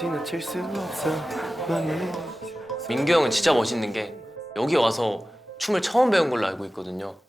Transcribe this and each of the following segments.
지나칠 수 없어 맘에 민규 형은 진짜 멋있는 게 여기 와서 춤을 처음 배운 걸로 알고 있거든요.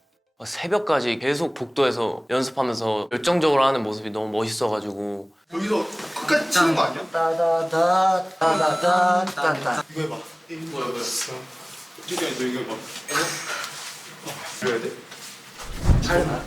새벽까지 계속 복도에서 연습하면서 열정적으로 하는 모습이 너무 멋있어가지고 여기서 끝까지 치는 거 아니야? 따다다 따다다 이거 해봐. 이거 뭐야 뭐야. 이거 이거 이거 해봐. 그래야 돼? 자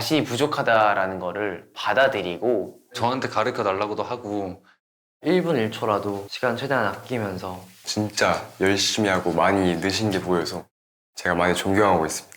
신이 부족하다라는 거를 받아들이고 저한테 가르쳐 달라고도 하고 1분 1초라도 시간 최대한 아끼면서 진짜 열심히 하고 많이 느신 게 보여서 제가 많이 존경하고 있습니다.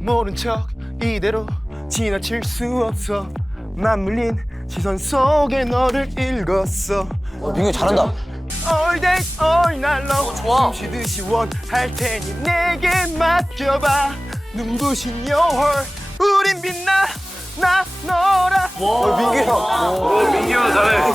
모른 척 이대로 지나칠 수 없어. 맞물린 시선 속에 너를 읽었어. 민규 잘한다. All day all night long. 좋아. 숨 쉬듯이 원할 테니 내게 맡겨봐. 눈부신 your 우린 빛나. 나 너라. 어, 민규 형. 민규 형 잘해.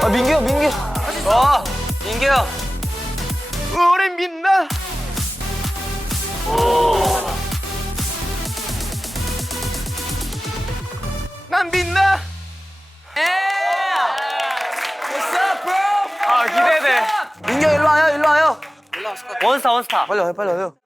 아 민규 형 민규 와 민규 형. 우린 빛나. 난 원스타 원스타 빨리 와요 빨리 와요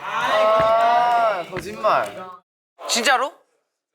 아 거짓말 진짜로?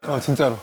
아 진짜로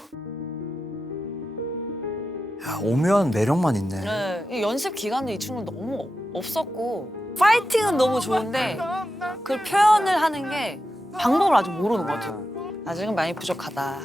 야 오묘한 매력만 있네 네, 이 연습 기간도 이 친구 너무 없었고 파이팅은 너무 좋은데 그걸 표현을 하는 게 방법을 아직 모르는 것 같아요. 아직은 많이 부족하다.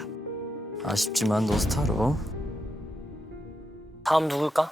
아쉽지만 노스타로 다음 누굴까?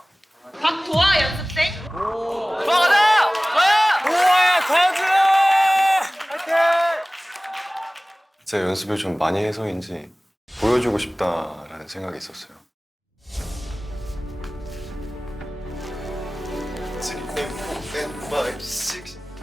박도아 연습생? 제가 연습을 좀 많이 해서인지 보여주고 싶다라는 생각이 있었어요.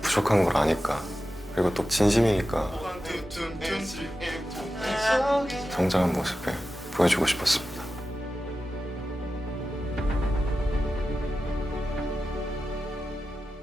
부족한 걸 아니까. 그리고 또 진심이니까. 성장한 모습을 보여주고 싶었습니다.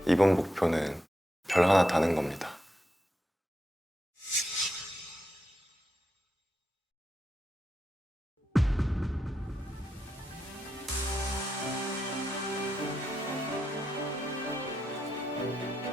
이번 목표는 별 하나 다는 겁니다.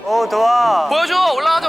오 좋아. 보여줘! 올라가자 올라가자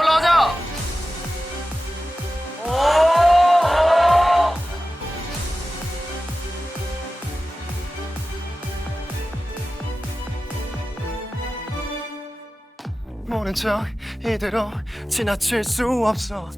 모른 척 이대로 지나칠 수 없어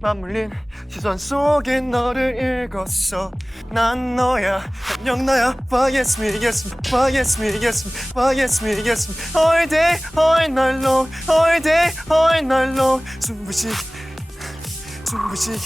맞물린 시선 속에 너를 읽었어 난 너야 안녕 너야 Why yes me yes me Why yes me yes me Why yes me yes me All day all night long All day all night long 숨부식 숨부식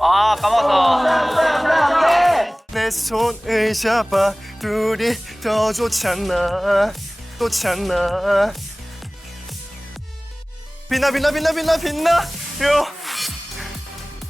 아 까먹었어 내 손을 잡아 둘이 더 좋잖아 좋잖아 빛나 빛나 빛나 빛나 빛나. 요.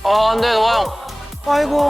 아 안 돼 노아 형. 아이고.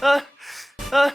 아, 아.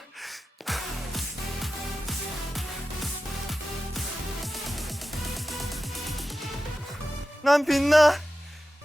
난 빛나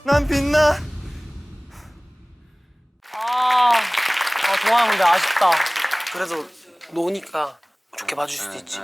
난 빛나. 아, 아 동아 근데 아쉽다. 그래도 노니까 좋게 봐줄 수도 있지.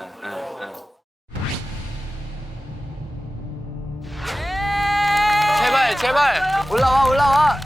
제발 제발. 올라와 올라와.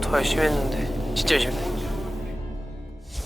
더 열심히 했는데 진짜 열심히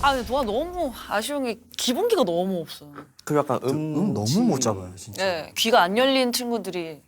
아 근데 도아 너무 아쉬운 게 기본기가 너무 없어. 그리고 약간 음, 너무 못 잡아요 진짜 네, 귀가 안 열린 친구들이 네.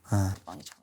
많이 잡아.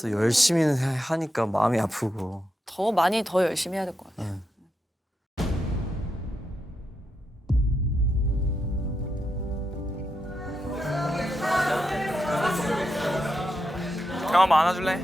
또 열심히 하니까 마음이 아프고 더 많이 더 열심히 해야 될 것 같아. 요형 한번 안아줄래?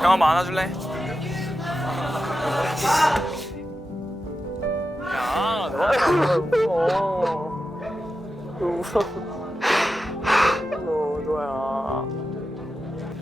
형 한번 안아줄래?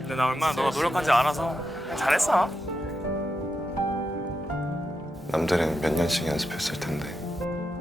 근데 나 얼마나 너가 노력한지 알아서 잘했어. 남들은 몇 년씩 연습했을 텐데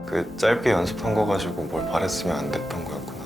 그 짧게 연습한 거 가지고 뭘 바랬으면 안 됐던 거였구나.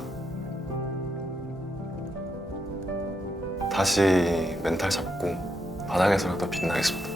다시 멘탈 잡고 바닥에서라도 빛나겠습니다.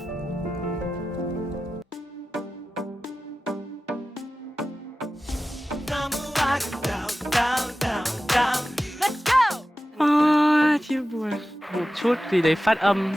chút vì đấy phát âm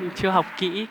mình chưa học kỹ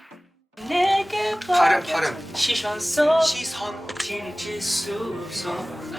발음 발음. 시선 속 시선 지나칠 수 없어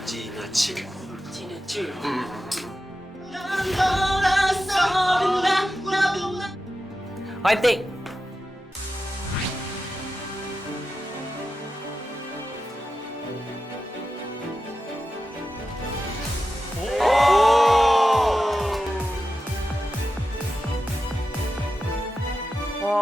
지나치게. 지나칠 화이팅!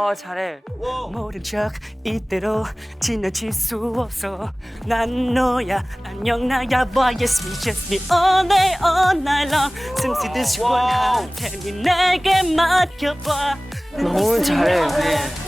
와 잘해. 모른 척 이대로 지나칠 수 없어. 난 너야. 안녕 나야. Boy yes me just me. All day all night long. 숨쉬듯이 원할 테니 내게 맡겨봐. 너무 잘해.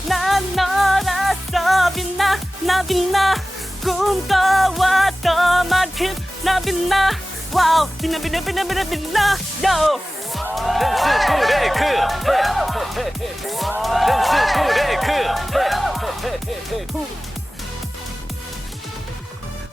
난 너라서 빛나 나 빛나. 꿈꿔왔던 만큼 나 빛나. 와우. 빛나 빛나 빛나 빛나 빛나. Yo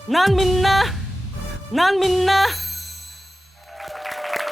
난 빛나 난 빛나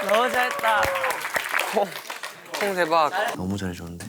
너무 잘했다. 콩 대박. 너무 잘해줬는데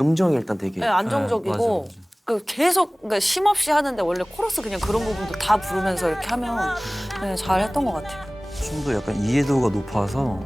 음정이 일단 되게 네, 안정적이고 그 계속 그러니까 쉼 없이 하는데 원래 코러스 그냥 그런 부분도 다 부르면서 이렇게 하면 네, 잘했던 것 같아요. 춤도 약간 이해도가 높아서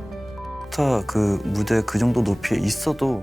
스타 그 무대 그 정도 높이에 있어도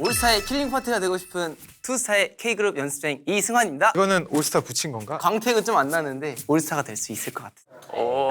올스타의 킬링 파트가 되고 싶은 투스타의 K그룹 연습생 이승환입니다. 이거는 올스타 붙인 건가? 광택은 좀 안 나는데 올스타가 될 수 있을 것 같아요.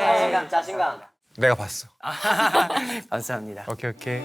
자신감, 자신감. 내가 봤어. 감사합니다. 오케이 오케이.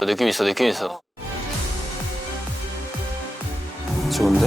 느낌 있어 느낌 있어 좋은데?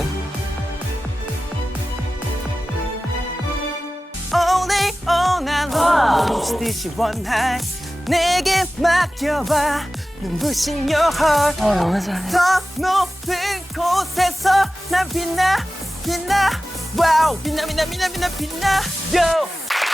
All day, all night long. 듯이 원할 내게 맡겨봐. 눈부신 your heart. 어 너무 잘해. 더 높은 곳에서 난 빛나, 빛나. 와우, 빛나, 빛나, 빛나, 빛나, 빛나. Yo. 어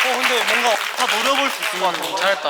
근데 뭔가 다 노려볼 수 있을 것 같아. 잘했다.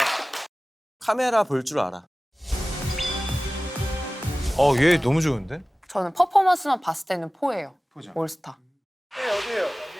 카메라 볼 줄 알아. 어, 얘 너무 좋은데? 저는 퍼포먼스만 봤을 때는 포예요. 올스타.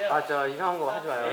아저 이상한 거 하지 마요.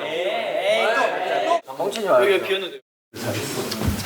멍치지 마요. 여기 비었는데.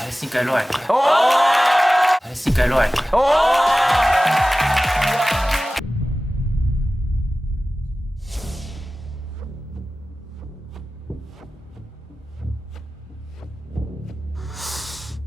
잘했으니까 일로 갈게 잘했으니까 일로 갈게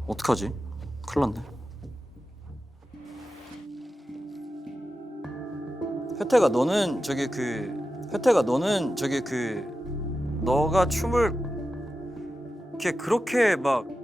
어떡하지? 큰일 났네. 혜태가 너는 저기 그 혜태가 너는 저기 그 너가 춤을 이렇게 그렇게 막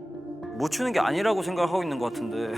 못 추는 게 아니라고 생각하고 있는 것 같은데.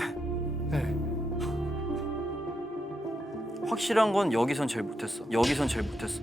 네. 확실한 건 여기선 제일 못했어. 여기선 제일 못했어.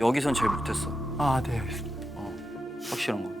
여기선 제일 못했어. 아, 네, 알겠습니다. 확실한 건.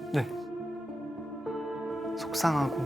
속상하고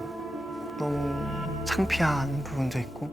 너무 창피한 부분도 있고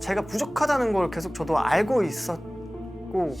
제가 부족하다는 걸 계속 저도 알고 있었고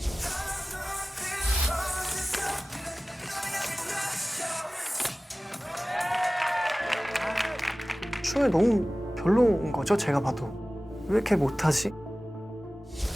춤이 너무 별로인 거죠 제가 봐도 왜 이렇게 못하지?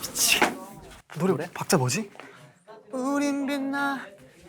미치 노래 박자 뭐지? 우린 빛나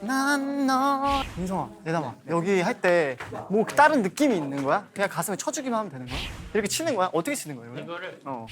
난너 민성아 내담아 여기 할 때 뭐 다른 느낌이 있는 거야? 그냥 가슴에 쳐주기만 하면 되는 거야? 이렇게 치는 거야? 어떻게 치는 거야? 이거를? 이거를 어.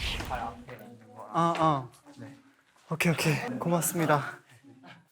아, 어. 네. 오케이 오케이 고맙습니다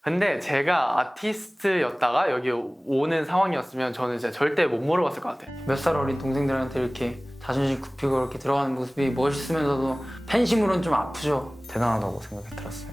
근데 제가 아티스트였다가 여기 오는 상황이었으면 저는 진짜 절대 못 물어봤을 것 같아요. 몇 살 어린 동생들한테 이렇게 자존심 굽히고 이렇게 들어가는 모습이 멋있으면서도 팬심으로는 좀 아프죠. 대단하다고 생각이 들었어요.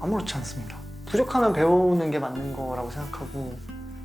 아무렇지 않습니다. 부족하면 배우는 게 맞는 거라고 생각하고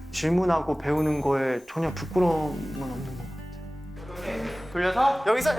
질문하고 배우는 거에 전혀 부끄러움은 없는 것 같아요. 돌려서? 여기서?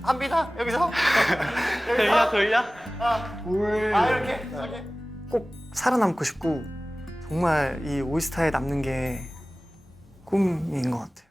합니다 여기서? 돌려 돌려. 아, 아 이렇게? 이렇게 꼭 살아남고 싶고 정말 이 올스타에 남는 게 꿈인 것 같아요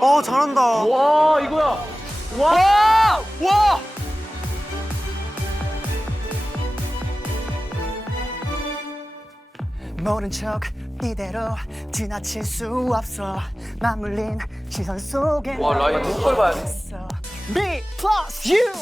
어 잘한다 와 이거야. 와 와. 모른 척 이대로 지나칠 수 없어. 맞물린 시선 속에 와 라인 그걸 봐야 돼. Me plus you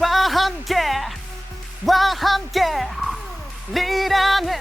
와 함께 와 함께. 리라는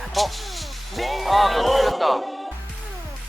아 걸렸다.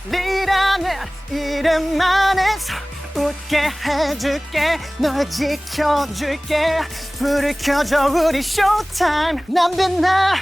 리라는 이름만 해서 웃게 해줄게. 널 지켜줄게. 불을 켜줘 우리 쇼타임 난 빛나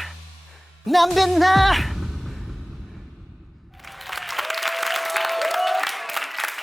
난 빛나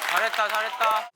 잘했다, 잘했다.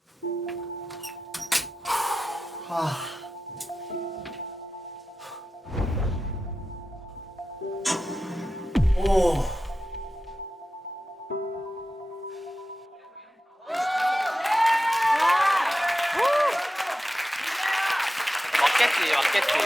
맞겠지 맞겠지.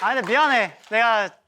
아 근데 미안해. 내가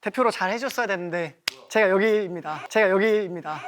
대표로 잘 해줬어야 되는데 제가 여기입니다 제가 여기입니다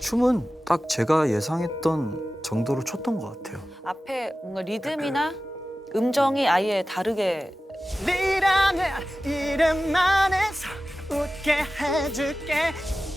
춤은 딱 제가 예상했던 정도로 췄던 것 같아요. 앞에 뭔가 리듬이나 음정이 아예 다르게 리라는 이름만 해서 웃게 해줄게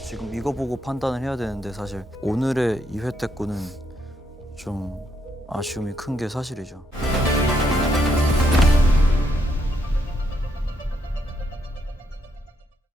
지금 이거 보고 판단을 해야 되는데 사실 오늘의 2회 때 거는 좀 아쉬움이 큰 게 사실이죠.